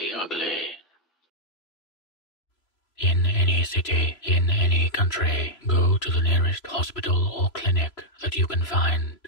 the ugly. In any city, in any country, go to the nearest hospital or clinic that you can find.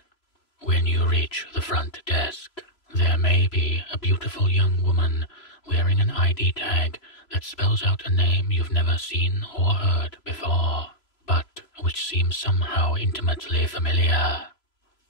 When you reach the front desk, there may be a beautiful young woman wearing an ID tag that spells out a name you've never seen or heard before, but which seems somehow intimately familiar.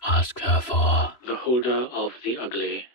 Ask her for the holder of the ugly.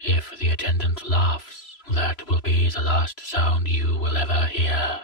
If the attendant laughs, that will be the last sound you will ever hear.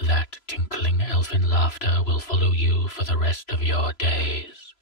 That tinkling elfin laughter will follow you for the rest of your days.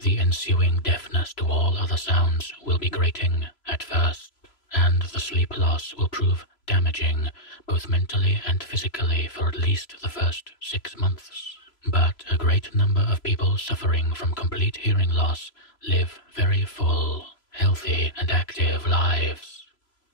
The ensuing deafness to all other sounds will be grating at first, and the sleep loss will prove damaging both mentally and physically for at least the first six months. But a great number of people suffering from complete hearing loss live very full, healthy, and active lives.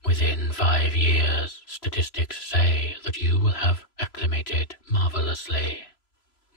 Within five years, statistics say that you will have acclimated marvelously.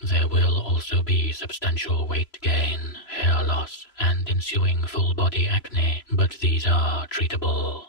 There will also be substantial weight gain, hair loss, and ensuing full body acne, but these are treatable.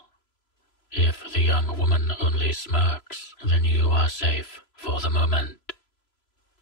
If the young woman only smirks, then you are safe for the moment.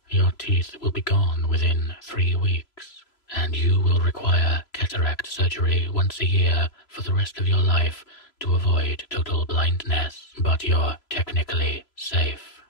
Your teeth will be gone within three weeks, and you will require cataract surgery once a year for the rest of your life to avoid total blindness, but you're technically safe.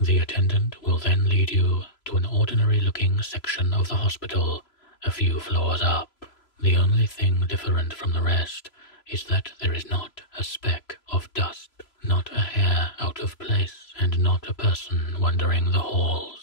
The attendant will then lead you to an ordinary looking section of the hospital a few floors up. The only thing different from the rest is that there is not a speck of dust, not a hair out of place, and not a person wandering the halls.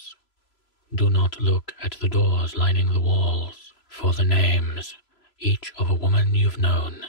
Do not look at the doors lining the walls, for the names, each of a woman you've known,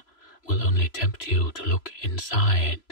will only tempt you to look inside.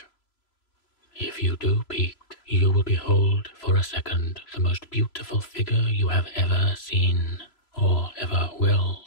If you do peek, you will behold for a second the most beautiful figure you have ever seen, or ever will.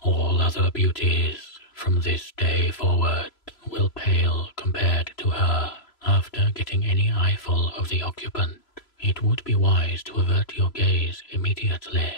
All other beauties, from this day forward, will pale compared to her. After getting any eyeful of the occupant, it would be wise to avert your gaze immediately.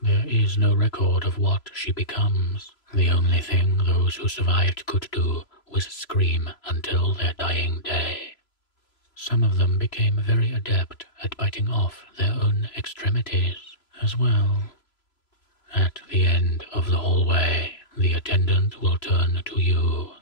There is no record of what she becomes. The only thing those who survived could do was scream until their dying day. Some of them became very adept at biting off their own extremities as well. At the end of the hallway, the attendant will turn to you.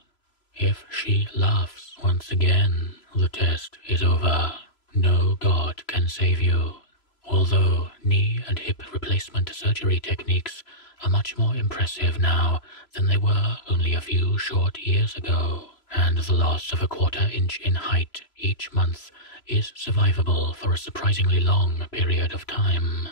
If she laughs once again, the test is over. No god can save you. Although knee and hip replacement surgery techniques are much more impressive now than they were only a few short years ago, and the loss of a quarter inch in height each month is survivable for a surprisingly long period of time.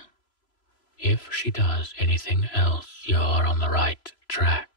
If she does anything else, you're on the right track.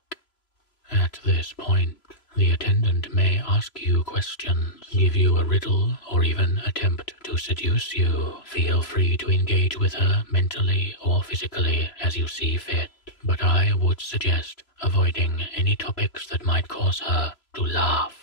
At this point, the attendant may ask you questions, give you a riddle, or even attempt to seduce you. Feel free to engage with her mentally or physically as you see fit, but I would suggest avoiding any topics that might cause her to laugh.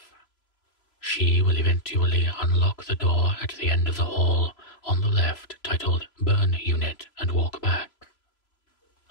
She will eventually unlock the door at the end of the hall on the left titled Burn Unit and walk back.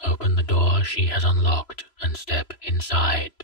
Open the door she has unlocked and step inside.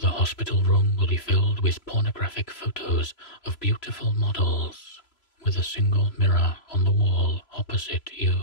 The hospital room will be filled with pornographic photos of beautiful models, with a single mirror on the wall opposite you.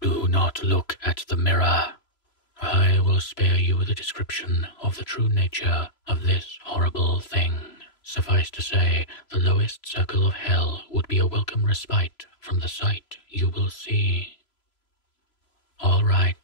Do not look at the mirror. I will spare you the description of the true nature of this horrible thing. Suffice to say, the lowest circle of hell would be a welcome respite from the sight you will see. All right,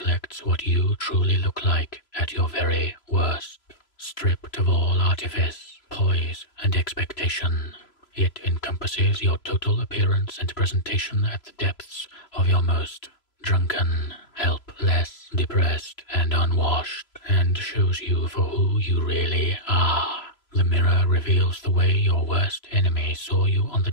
reflects what you truly look like at your very worst. Stripped of all artifice, poise, and expectation, it encompasses your total appearance and presentation at the depths of your most drunken, helpless, depressed, and unwashed, and shows you for who you really are. The mirror reveals the way your worst enemy saw you on the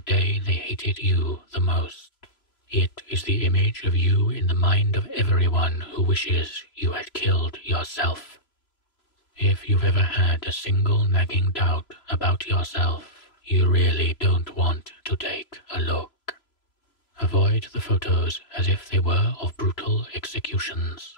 day they hated you the most. It is the image of you in the mind of everyone who wishes you had killed yourself. If you've ever had a single nagging doubt about yourself, you really don't want to take a look. Avoid the photos as if they were of brutal executions.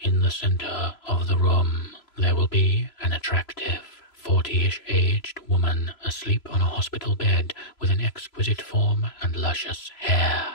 In the center of the room, there will be an attractive, forty-ish aged woman asleep on a hospital bed with an exquisite form and luscious hair.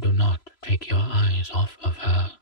Do not take your eyes off of her.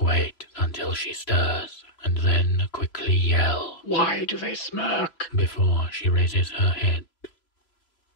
Wait until she stirs, and then quickly yell, Why do they smirk? before she raises her head.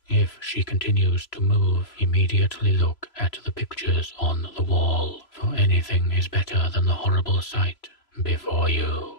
If she continues to move, immediately look at the pictures on the wall, for anything is better than the horrible sight before you.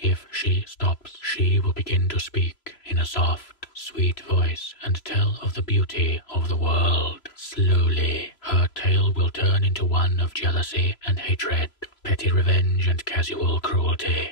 If she stops, she will begin to speak in a soft, sweet voice and tell of the beauty of the world. Slowly, her tale will turn into one of jealousy and hatred, petty revenge and casual cruelty.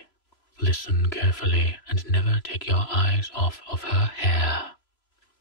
Listen carefully and never take your eyes off of her hair.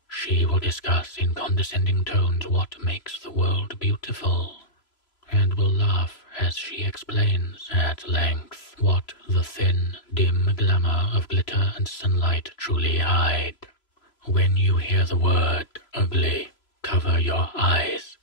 She will discuss in condescending tones what makes the world beautiful, and will laugh as she explains at length what the thin, dim glamour of glitter and sunlight truly hide. When you hear the word ugly, cover your eyes.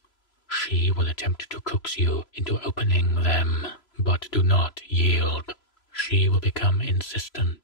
She will attempt to coax you into opening them, but do not yield. She will become insistent.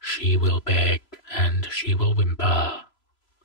She will beg and she will whimper.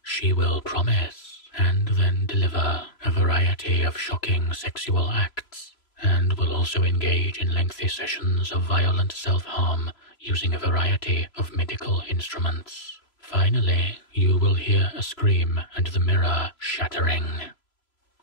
She will promise and then deliver a variety of shocking sexual acts, and will also engage in lengthy sessions of violent self harm using a variety of medical instruments. Finally, you will hear a scream and the mirror shattering.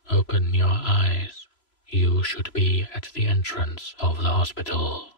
Open your eyes. You should be at the entrance of the hospital.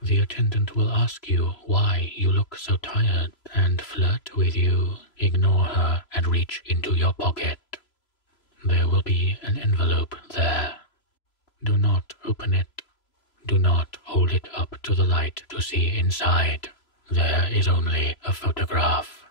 The attendant will ask you why you look so tired and flirt with you. Ignore her and reach into your pocket. There will be an envelope there. Do not open it. Do not hold it up to the light to see inside. There is only a photograph.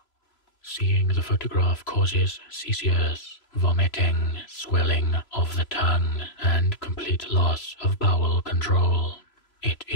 Seeing the photograph causes seizures, vomiting, swelling of the tongue, and complete loss of bowel control.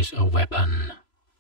Is a weapon.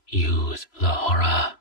Use the horror.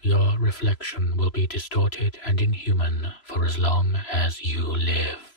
Your reflection will be distorted and inhuman for as long as you live.